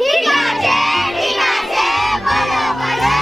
ঠিক আছে ঠিক আছে বলো বলো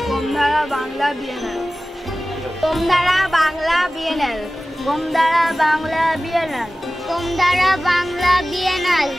কোমধারা বাংলা বিয়েনাল কোমধারা বাংলা বিয়েনাল কোমধারা বাংলা বিয়েনাল কোমধারা বাংলা বিএনএল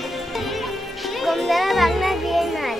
কোমধারা বাংলা বিয়েনাল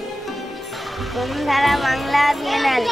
কোমধারা বাংলা বিয়েনাল